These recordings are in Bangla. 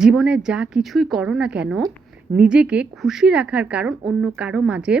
জীবনে যা কিছুই করো না কেন, নিজেকে খুশি রাখার কারণ অন্য কারও মাঝে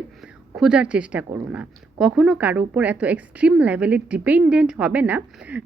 খোঁজার চেষ্টা করো না। কখনো কারও উপর এত এক্সট্রিম লেভেলে ডিপেন্ডেন্ট হবে না,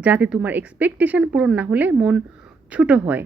যাতে তোমার এক্সপেকটেশন পূরণ না হলে মন ছোট হয়।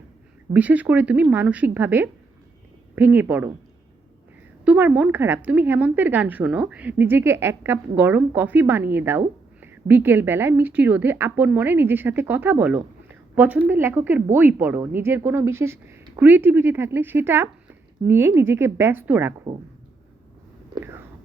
বিশেষ করে তুমি মানসিকভাবে ভেঙে পড়ো। তোমার মন খারাপ। তুমি হেমন্তের গান শোনো। নিজেকে এক কাপ গরম কফি বানিয়ে দাও। বিকেল বেলায় মিষ্টি রোধে আপন মনে নিজের সাথে কথা বলো। পছন্দের লেখকের বই পড়ো, নিজের কোনো বিশেষ ক্রিয়েটিভিটি থাকলে সেটা নিয়ে নিজেকে ব্যস্ত রাখো।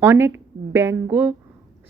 অনেক ব্যঙ্গ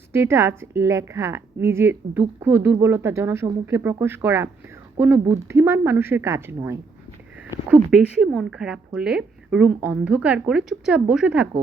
স্টেটাস লেখা, নিজের দুঃখ, দুর্বলতা, জনসম্মুখে প্রকাশ করা কোনো বুদ্ধিমান মানুষের কাজ নয়। খুব বেশি মন খারাপ হলে রুম অন্ধকার করে চুপচাপ বসে থাকো।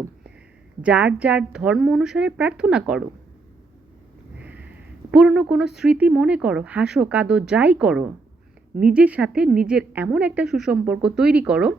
যার যার ধর্ম অনুসারে প্রার্থনা করো। পুরনো কোনো স্মৃতি মনে করো, হাসো, কাঁদো, যাই করো। নিজের সাথে নিজের এমন একটা সুসম্পর্ক তৈরি করো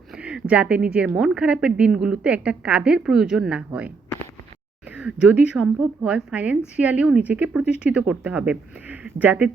যাতে নিজের মন খারাপের দিনগুলোতে একটা কাঁধের প্রয়োজন না হয়। যদি সম্ভব হয় ফাইন্যান্সিয়ালিও নিজেকে প্রতিষ্ঠিত করতে হবে, যাতে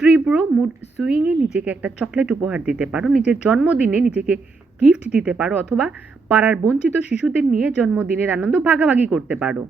তীব্র মুড সুইংয়ে নিজেকে একটা চকলেট উপহার দিতে পারো, নিজের জন্মদিনে নিজেকে গিফট দিতে পারো অথবা পাড়ার বঞ্চিত শিশুদের নিয়ে জন্মদিনের আনন্দ ভাগাভাগি করতে পারো।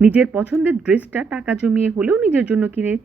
নিজের পছন্দের ড্রেসটা টাকা জমিয়ে হলেও নিজের জন্য কিনে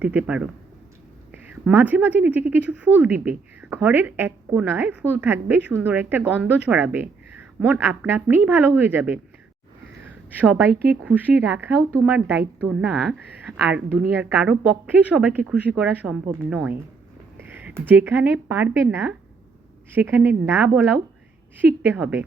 দিতে পারো। মাঝে মাঝে নিজেকে কিছু ফুল দিবে। ঘরের এক কোণায় ফুল থাকবে, সুন্দর একটা গন্ধ ছড়াবে। মন আপনা আপনিই ভালো হয়ে যাবে। সবাইকে খুশি রাখাও তোমার দায়িত্ব না, আর দুনিয়ার কারও পক্ষেই সবাইকে খুশি করা সম্ভব নয়। যেখানে পারবে না, সেখানে না বলাও শিখতে হবে।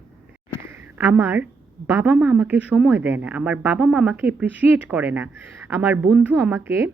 আমার বাবা মা আমাকে সময় দেয় না, আমার বাবা মা আমাকে অ্যাপ্রিসিয়েট করে না, আমার বন্ধু আমাকে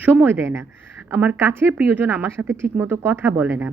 সময় দেয় না। আমার কাছের প্রিয়জন আমার সাথে ঠিকমতো কথা বলে না।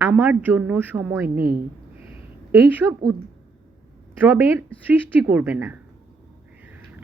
আমার জন্য সময় নেই। এইসব উদ্রবের সৃষ্টি করবে না।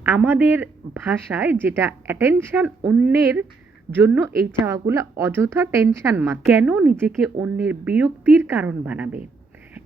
আমাদের ভাষায় যেটা অ্যাটেনশান অন্যের জন্য, এই চাওয়াগুলো অযথা টেনশান মা কেন নিজেকে অন্যের বিরক্তির কারণ বানাবে?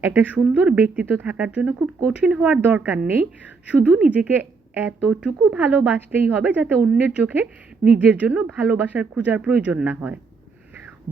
একটা সুন্দর ব্যক্তিত্ব থাকার জন্য খুব কঠিন হওয়ার দরকার নেই। শুধু নিজেকে এতটুকু ভালোবাসলেই হবে যাতে অন্যের চোখে নিজের জন্য ভালোবাসার খোঁজার প্রয়োজন না হয়।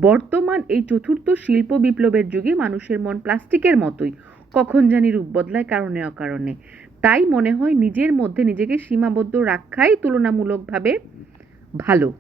বর্তমান এই চতুর্থ শিল্প বিপ্লবের যুগে মানুষের মন প্লাস্টিকের মতোই। কখন জানি রূপ বদলায় কারণে অকারণে। তাই মনে হয় নিজের মধ্যে নিজেকে সীমাবদ্ধ রাখাই তুলনামূলকভাবে ভালো।